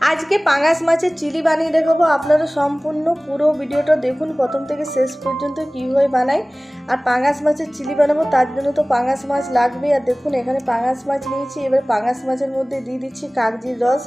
আজকে পাঙাশ মাছের চিলি বানিয়ে দেখাবো। আপনারা সম্পূর্ণ পুরো ভিডিওটা দেখুন। প্রথম থেকে শেষ পর্যন্ত কীভাবে বানাই আর পাঙাশ মাছের চিলি বানাবো, তার জন্য তো পাঙাশ মাছ লাগবে। আর দেখুন, এখানে পাঙাশ মাছ নিয়েছি। এবার পাঙাশ মাছের মধ্যে দিয়ে দিচ্ছি কাগজির রস।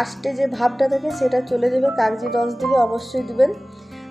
আষ্টে যে ভাবটা থাকে, সেটা চলে যাবে। কাগজির রস দিলে অবশ্যই দেবেন।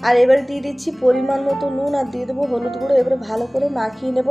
আর এবার দিয়ে দিচ্ছি পরিমাণ মতো নুন আর দিয়ে দেবো হলুদ গুঁড়ো। এবারে ভালো করে মাখিয়ে নেব।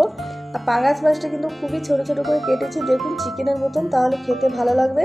আর পাঙাশ মাছটা কিন্তু খুবই ছোট ছোট করে কেটেছি। দেখুন, চিকেনের মতন, তাহলে খেতে ভালো লাগবে।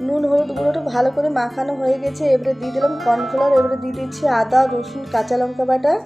নুন, হলুদ গুঁড়োটা ভালো করে মাখানো হয়ে গেছে। এবারে দিয়ে দিলাম কর্নফ্লাওয়ার, এবারে দিয়ে দিচ্ছি আদা, রসুন, কাঁচা লঙ্কা বাটা।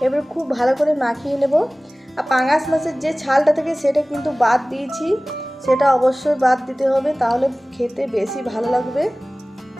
এবারে খুব ভালো করে মাখিয়ে নেব। আর পাঙাশ মাছের যে ছালটা থাকে সেটা কিন্তু বাদ দিয়েছি। সেটা অবশ্যই বাদ দিতে হবে, তাহলে খেতে বেশি ভালো লাগবে।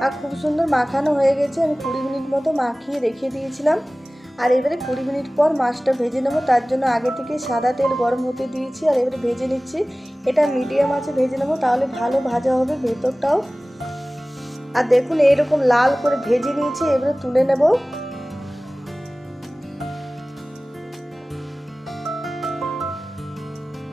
আর খুব সুন্দর মাখানো হয়ে গেছে। আমি কুড়ি মিনিট মতো মাখিয়ে রেখে দিয়েছিলাম। আর এবারে কুড়ি মিনিট পর মাছটা ভেজে নেব, তার জন্য আগে থেকে সাদা তেল গরম হতে দিয়েছি আর এবারে ভেজে নিচ্ছি। এটা মিডিয়াম আছে, ভেজে নেব, তাহলে ভালো ভাজা হবে ভেতরটাও। আর দেখুন এইরকম লাল করে ভেজে নিয়েছি, এবারে তুলে নেব।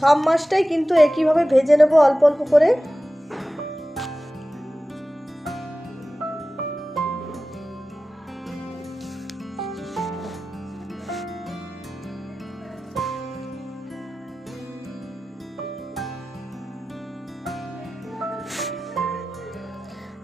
সব মাছটাই কিন্তু একইভাবে ভেজে নেব অল্প অল্প করে।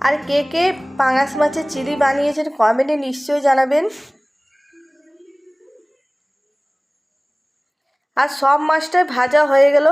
আর কে কে পাঙাশ মাছের চিলি বানিয়েছেন কমেন্টে নিশ্চয়ই জানাবেন। আর সব মাছটাই ভাজা হয়ে গেল।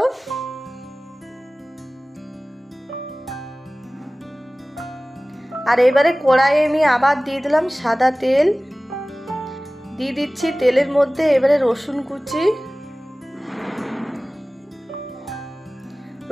আর এবারে কড়াইয়ে আমি আবার দিয়ে দিলাম সাদা তেল। দিয়ে দিচ্ছি তেলের মধ্যে এবারে রসুন কুচি।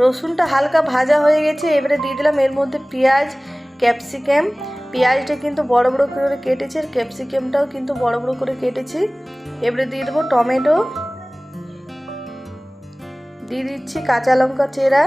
রসুনটা হালকা ভাজা হয়ে গেছে, এবারে দিয়ে দিলাম এর মধ্যে পেঁয়াজ ক্যাপসিকাম। পেঁয়াজটা কিন্তু বড় বড় করে কেটেছি আর ক্যাপসিকামটাও কিন্তু বড় বড় করে কেটেছি। এবারে দিয়ে দেবো টমেটো। দিয়ে দিচ্ছি কাঁচা লঙ্কা চেরা।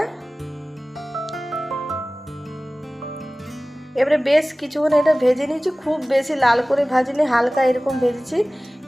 এবারে বেশ কিছুক্ষণ এটা ভেজে নিয়েছি, খুব বেশি লাল করে ভাজিনি, হালকা এরকম ভেজেছি।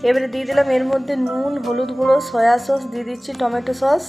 এবারে দিয়ে দিলাম এর মধ্যে নুন, হলুদ গুঁড়ো, সয়া সস, দিয়ে দিচ্ছি টমেটো সস।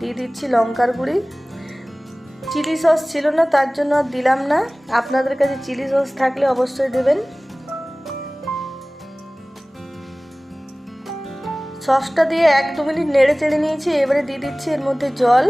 দিয়ে দিচ্ছি লঙ্কার গুঁড়ি। চিলি সস ছিল না, তার জন্য আর দিলাম না। আপনাদের কাছে চিলি সস থাকলে অবশ্যই দেবেন। সসটা দিয়ে এক দু মিনিট নেড়ে চেড়ে নিয়েছি, এবারে দিয়ে দিচ্ছি এর মধ্যে জল।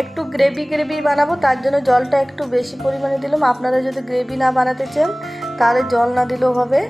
একটু গ্রেভি গ্রেভি বানাবো, তার জন্য জলটা একটু বেশি পরিমাণে দিলাম। আপনারা যদি গ্রেভি না বানাতে চান, তাহলে জল না দিলেও হবে।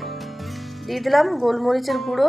দিয়ে দিলাম গোলমরিচের গুঁড়ো।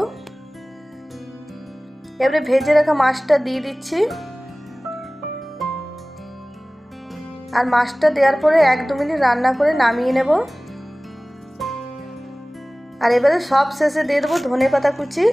এবারে ভেজে রাখা মাছটা দিয়ে দিচ্ছি। আর মাছটা দেওয়ার পরে এক দু মিনিট রান্না করে নামিয়ে নেব। আর এবারে সব শেষে দিয়ে দেবো ধনে পাতা কুচি।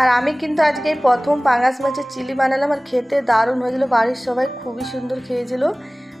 আর আমি কিন্তু আজকে এই প্রথম পাঙাশ মাছের চিলি বানালাম আর খেতে দারুণ হয়েছিল, বাড়ির সবাই খুবই সুন্দর খেয়েছিল।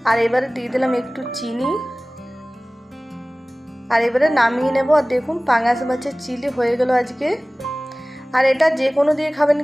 আর এবারে দিয়ে দিলাম একটু চিনি। আর এবারে নামিয়ে নেব, আর দেখুন পাঙাশ মাছের চিলি হয়ে গেল আজকে। আর এটা যে কোনো দিয়ে খাবেন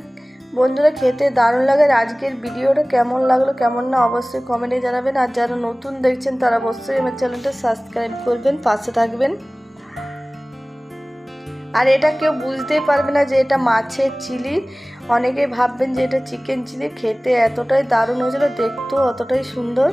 বন্ধুরা, খেতে দারুণ লাগে আজকের ভিডিওটা কেমন লাগল কেমন না অবশ্যই কমেন্টে জানাবেন। আর যারা নতুন দেখছেন, তারা অবশ্যই আমার চ্যানেলটা সাবস্ক্রাইব করবেন, পাশে থাকবেন। আর এটা কেউ বুঝতেই পারবে না যে এটা মাছের চিলি। অনেকেই ভাববেন যে এটা চিকেন চিলি। খেতে এতটাই দারুণ হয়েছিল, দেখতেও অতটাই সুন্দর।